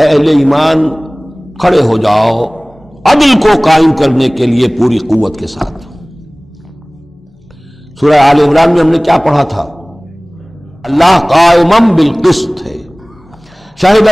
और ईमान, खड़े हो जाओ अदल को कायम करने के लिए पूरी कुत के साथ। सूरह आल इमरान में हमने क्या पढ़ा था? अल्लाह कायमम बिलकिस्त है। शाहिद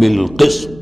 बिलकिस्त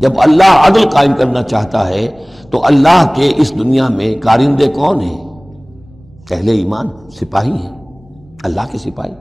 जब अल्लाह अदल कायम करना चाहता है तो अल्लाह के इस दुनिया में कारिंदे कौन है? पहले ईमान सिपाही हैं। अल्लाह के सिपाही।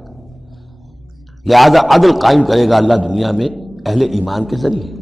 लिहाजा अदल कायम करेगा अल्लाह दुनिया में अहले ईमान के ज़रिए।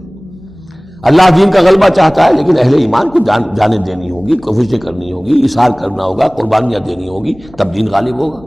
अल्लाह दीन का गलबा चाहता है लेकिन अहले ईमान को जान, जाने देनी होगी कोशिशें करनी होगी इशार करना होगा कुर्बानियाँ देनी होगी तब दीन गालिब होगा।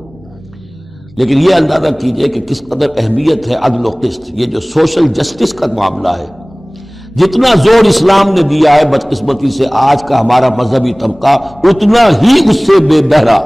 लेकिन यह अंदाज़ा कीजिए कि किस कदर अहमियत है अदल किस्त ये जो सोशल जस्टिस का मामला है जितना ज़ोर इस्लाम ने दिया है बदकिस्मती से आज का हमारा मजहबी तबका उतना ही उससे बेबहरा।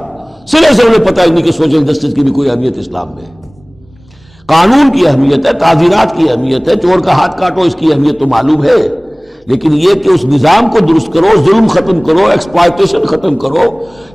सिरे से उन्हें पता ही नहीं कि सोशल जस्टिस की भी कोई अहमियत इस्लाम में है। कानून की अहमियत है ताजीरात की अहमियत है चोर का हाथ काटो इसकी अहमियत तो मालूम है। लेकिन यह कि उस निज़ाम को दुरुस्त करो, जुल्म खत्म करो एक्सप्लाइटेशन खत्म करो,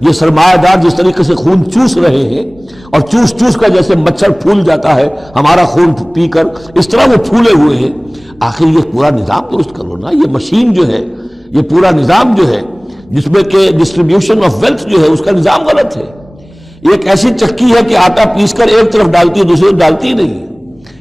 ये सरमायादार जिस तरीके से खून चूस रहे हैं और चूस चूस कर जैसे मच्छर फूल जाता है, हमारा खून पीकर इस तरह वो फूले हुए हैं, आखिर ये पूरा निज़ाम दुरुस्त करो ना। ये मशीन जो है, ये पूरा निज़ाम जो है, जिसमें के डिस्ट्रीब्यूशन ऑफ़ वेल्थ जो है, उसका निज़ाम गलत है। एक ऐसी चक्की है कि आटा पीसकर एक तरफ़ डालती है, दूसरी तरफ़ डालती नहीं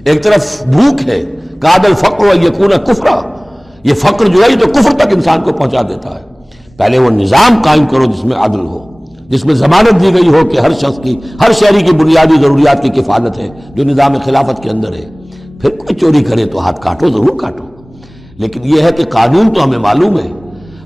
एक तरफ़ भूख है, कादल फक्र यकून कुफरा। ये फक्र जो है, ये तो कुफर तक इंसान को पहुँचा देता है। पहले वो निज़ाम कायम करो जिसमें अदल हो, जिसमें जमानत दी गई हो कि हर शख्स की, हर शहरी की बुनियादी जरूरियात की किफालत है, जो निज़ाम खिलाफत के अंदर है। फिर कोई चोरी करे तो हाथ काटो, ज़रूर काटो। लेकिन यह है कि कानून तो हमें मालूम है।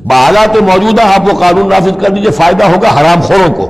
बालात मौजूदा आप वो कानून नाफिज कर दीजिए, फ़ायदा होगा हराम खोरों को,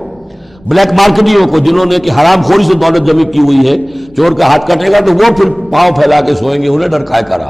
ब्लैक मार्केटियों को, जिन्होंने कि हराम खोरी से दौलत जमी की हुई है। चोर का हाथ कटेगा तो वो फिर पाँव फैला के सोएँगे, उन्हें डर खाए करा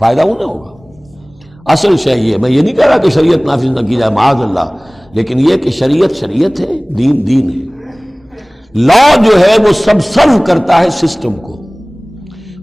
फ़ायदा उन्हें होगा। असल शय ये मैं ये नहीं कह रहा कि शरीयत नाफिज ना की जाए माज अल्लाह लेकिन यह कि शरीयत शरीयत है, दीन दीन है। लॉ जो है, वो सब सर्व करता है सिस्टम को।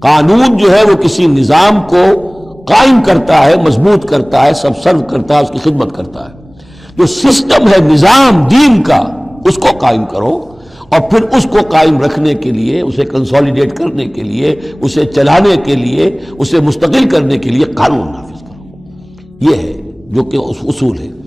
कानून जो है, वो किसी निज़ाम को कायम करता है, मज़बूत करता है, सब सर्व करता है, उसकी खिदमत करता है। जो सिस्टम है, निज़ाम, दीन का, उसको कायम करो। और फिर उसको कायम रखने के लिए, उसे कंसोलिडेट करने के लिए, उसे चलाने के लिए, उसे मुस्तकिल करने के लिए कानून नाफिज करो। यह है जो कि उस उसूल है।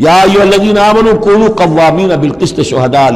या शहदा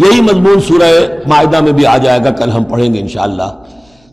यही मजमून सूरह मायदा में भी आ जाएगा, कल हम पढ़ेंगे इनशाला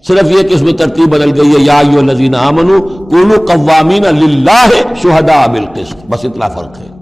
सिर्फ़ यह कि उसमें तरतीब बदल गई है, या यो नजीन आमनु कोलू कवामीन शहदा बिलकिस्त। बस इतना फ़र्क है।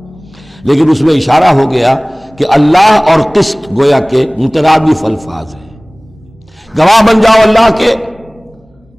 लेकिन उसमें इशारा हो गया कि अल्लाह और किस्त गोया के मुतरादी अल्फाज हैं। गवाह बन जाओ अल्लाह के,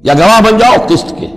या गवाह बन जाओ किस्त के।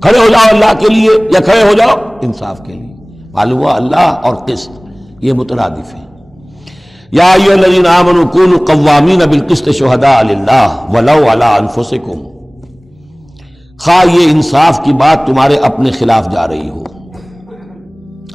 खड़े हो जाओ अल्लाह के लिए, या खड़े हो जाओ इंसाफ के लिए। मालूम हुआ अल्लाह और किस्त ये मुतरादिफ है। या नजीन आमन कून कवामीन बिलकिस्त शहदा वलो अला खा ये इंसाफ की बात तुम्हारे अपने खिलाफ जा रही हो।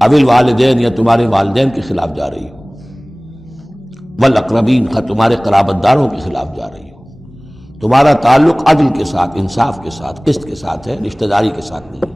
अविल वालदेन, या तुम्हारे वालदेन के खिलाफ जा रही हो। वल अकरबीन का तुम्हारे कराबतदारों के खिलाफ जा रही हो। तुम्हारा ताल्लुक अदल के साथ इंसाफ के साथ किस्त के साथ है रिश्तेदारी के साथ नहीं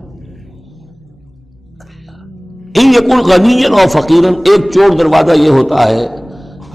इन यकुल गनीन और फ़कीरन एक चोर दरवाज़ा ये होता है,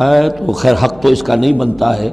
है तो खैर हक तो इसका नहीं बनता है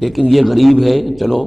लेकिन ये गरीब है चलो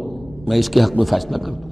मैं इसके हक में फैसला कर दूँ।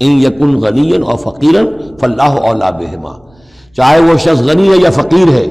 इन यकुन गनीन और फ़कीरन फल्लाह औला बेहमा। चाहे वो शख्स गनी है या फ़कीर है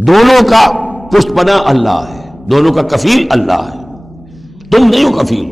दोनों का पुष्पना अल्लाह है दोनों का कफील अल्लाह है। तुम नहीं हो कफील।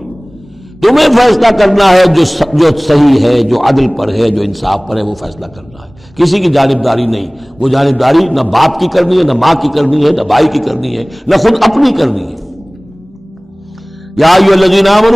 तुम्हें फैसला करना है जो स, जो सही है जो अदल पर है जो इंसाफ पर है वो फैसला करना है। किसी की जानबदारी नहीं। वो जानबदारी ना बाप की करनी है ना माँ की करनी है ना भाई की करनी है ना खुद अपनी करनी है।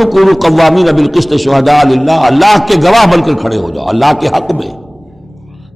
कौन कवामी नबिलकिस्त शहदा अल्लाह के गवाह बनकर खड़े हो जाओ अल्लाह के हक में।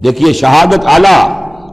देखिए शहादत आला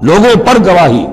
लोगों पर गवाही।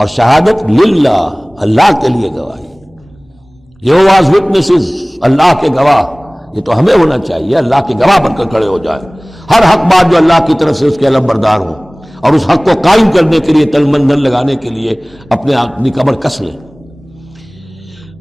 और शहादत लिल्ला अल्लाह के लिए गवाही। यो वाज विटनेसेस अल्लाह के गवाह। ये तो हमें होना चाहिए, अल्लाह के गवाह बनकर खड़े हो जाए। हर हक बात जो अल्लाह की तरफ़ से उसके अलम बरदार हो, और उस हक को कायम करने के लिए तलमंदन लगाने के लिए अपने अपनी कमर कस लें।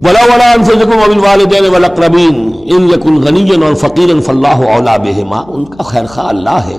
वला वला अबिल वालदेन वलकरबीन इन यकुल गनीजन और फ़कीरन फ़ल्लाह औला उनका खैर खा अल्लाह है।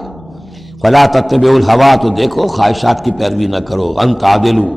फला तत्बेउल हवा तो देखो, ख्वाहिशात की पैरवी न करो, अंत आदिलू।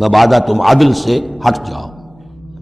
बबादा तुम आदिल से हट जाओ,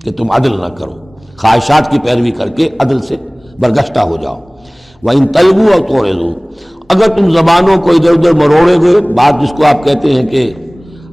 कि तुम अदल ना करो। ख्वाहिशात की पैरवी करके अदल से बरगश्ता हो जाओ। वह इन तलबू और तोड़े दो अगर तुम जबानों को इधर उधर मरोड़े मरोड़ोगे, बात जिसको आप कहते हैं कि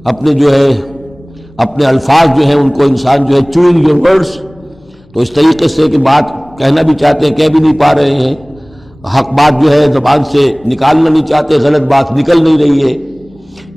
अपने जो है, अपने अल्फाज जो हैं, उनको इंसान जो है चूइंग योर वर्ड्स तो इस तरीके से कि बात कहना भी चाहते हैं, कह भी नहीं पा रहे हैं। हक बात जो है, जबान से निकालना नहीं चाहते, गलत बात निकल नहीं रही है।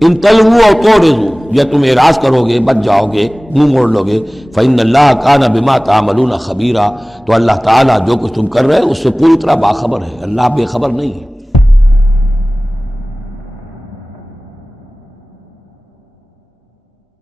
इन तलवू और तो रेजू या तुम एराज करोगे, बच जाओगे, मुँह मोड़ लोगे। फ़ैन अल्लाह का न बिमा तामलून खबीरा। तो अल्लाह ताला जो कुछ तुम कर रहे हो, उससे पूरी तरह बाखबर है। अल्लाह बेखबर नहीं है।